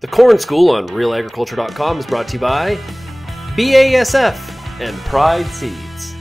The Corn School on realagriculture.com is brought to you by BASF and Pride Seeds.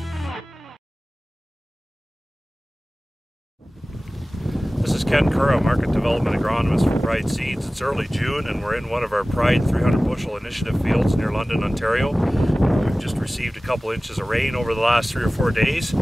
This is Ken Currah, Market Development Agronomist for Pride Seeds. It's early June and we're in one of our Pride 300 bushel initiative fields near London, Ontario. We've just received a couple inches of rain over the last three or four days.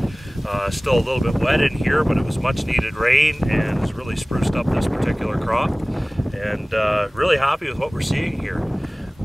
Uh, still a little bit wet in here, but it was much needed rain and has really spruced up this particular crop. And uh, really happy with what we're seeing here.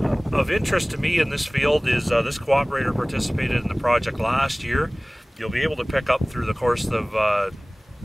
Uh, of interest to me in this field is uh, this cooperator participated in the project last year. You'll be able to pick up through the course of uh,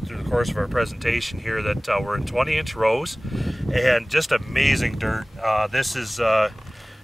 through the course of our presentation here that uh, we're in 20 inch rows and just amazing dirt. Uh, this is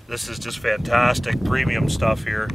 this is just fantastic premium stuff here.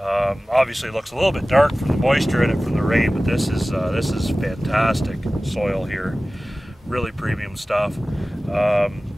Um, obviously, looks a little bit dark from the moisture in it from the rain, but this is this is fantastic soil here. Really premium stuff. Um,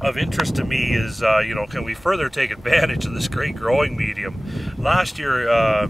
of interest to me is, uh, you know, can we further take advantage of this great growing medium? Last year uh,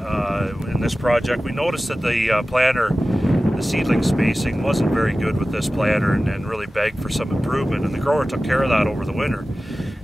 uh, in this project, we noticed that the uh, planter, the seedling spacing wasn't very good with this planter and, and, really begged for some improvement. And the grower took care of that over the winter.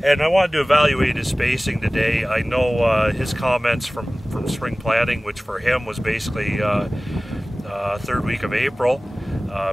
And I wanted to evaluate his spacing today. I know uh, his comments from, from spring planting, which for him was basically uh, third week of April.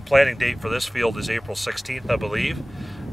Planting date for this field is April 16th, I believe.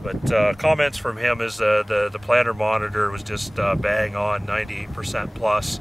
But uh, comments from him is uh, the, the planter monitor was just uh, bang on 98% plus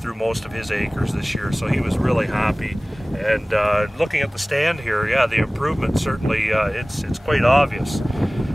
through most of his acres this year. So he was really happy. And uh, looking at the stand here, yeah, the improvement certainly, uh, it's, it's quite obvious.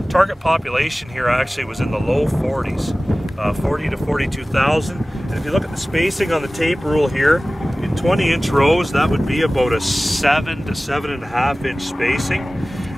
Target population here actually was in the low 40s, uh, 40 to 42,000. And if you look at the spacing on the tape rule here, in 20 inch rows, that would be about a seven to seven and a half inch spacing.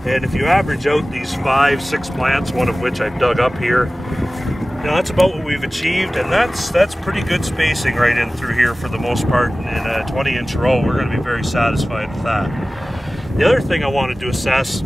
And if you average out these five, six plants, one of which I've dug up here, now that's about what we've achieved, and that's that's pretty good spacing right in through here for the most part. In a 20 inch row, we're going to be very satisfied with that. The other thing I wanted to assess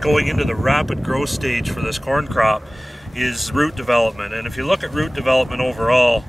going into the rapid growth stage for this corn crop is root development. And if you look at root development overall,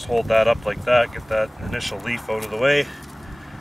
just hold that up like that, get that initial leaf out of the way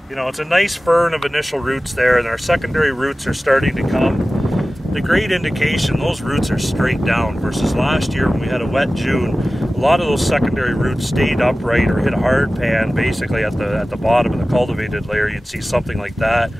you know, it's a nice fern of initial roots there and our secondary roots are starting to come. The great indication, those roots are straight down versus last year when we had a wet June, a lot of those secondary roots stayed upright or hit a hard pan basically at the at the bottom of the cultivated layer. You'd see something like that.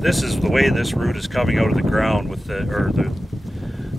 This is the way this root is coming out of the ground with the, or the,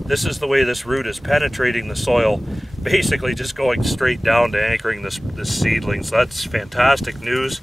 this is the way this root is penetrating the soil, basically just going straight down to anchoring this, this seedling. So that's fantastic news.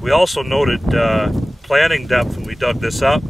We also noted uh, planting depth when we dug this up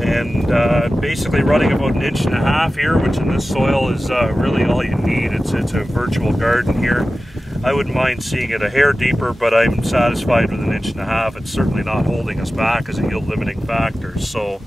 and uh, basically running about an inch and a half here, which in this soil is uh, really all you need. It's, it's a virtual garden here. I wouldn't mind seeing it a hair deeper, but I'm satisfied with an inch and a half. It's certainly not holding us back as a yield limiting factor. So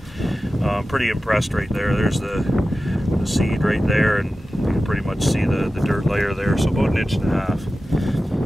I'm uh, pretty impressed right there. There's the, the seed right there, and you can pretty much see the, the dirt layer there. So about an inch and a half.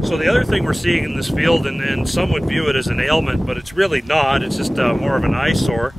So the other thing we're seeing in this field, and, and some would view it as an ailment, but it's really not, it's just uh, more of an eyesore,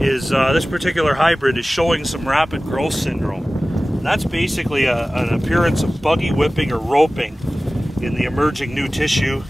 is uh, this particular hybrid is showing some rapid growth syndrome. That's basically a, an appearance of buggy whipping or roping in the emerging new tissue,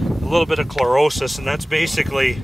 a little bit of chlorosis, and that's basically,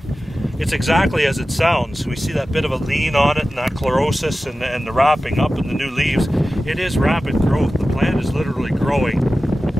it's exactly as it sounds. We see that bit of a lean on it and that chlorosis and, and the wrapping up in the new leaves. It is rapid growth. The plant is literally growing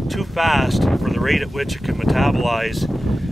too fast for the rate at which it can metabolize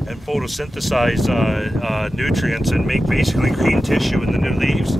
and photosynthesize uh, uh, nutrients and make basically green tissue in the new leaves.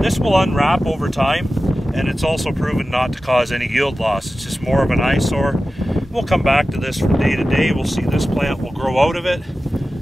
This will unwrap over time and it's also proven not to cause any yield loss. It's just more of an eyesore. We'll come back to this from day to day. We'll see this plant will grow out of it.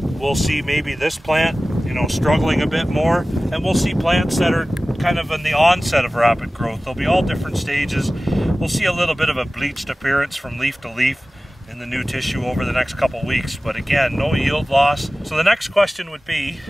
We'll see maybe this plant, you know, struggling a bit more. And we'll see plants that are kind of in the onset of rapid growth. They'll be all different stages. We'll see a little bit of a bleached appearance from leaf to leaf in the new tissue over the next couple weeks. But again, no yield loss. So the next question would be,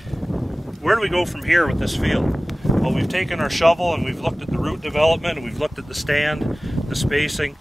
where do we go from here with this field? Well, we've taken our shovel and we've looked at the root development and we've looked at the stand, the spacing,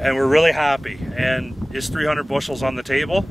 and we're really happy. And is 300 bushels on the table?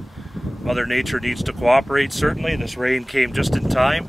Mother Nature needs to cooperate, certainly. This rain came just in time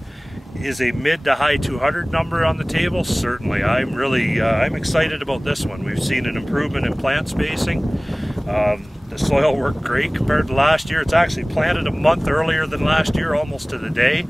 is a mid to high 200 number on the table? Certainly. I'm really, uh, I'm excited about this one. We've seen an improvement in plant spacing. Um, the soil worked great compared to last year. It's actually planted a month earlier than last year, almost to the day.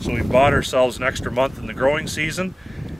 So we bought ourselves an extra month in the growing season.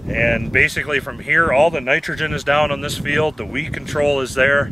And basically from here, all the nitrogen is down on this field. The weed control is there.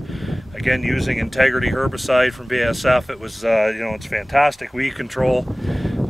Again, using Integrity herbicide from BASF, it was, uh, you know, it's fantastic weed control.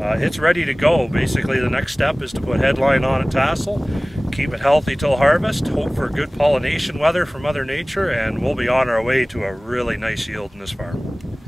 Uh, it's ready to go. Basically, the next step is to put headline on a tassel, keep it healthy till harvest, hope for good pollination weather from Mother Nature, and we'll be on our way to a really nice yield in this farm.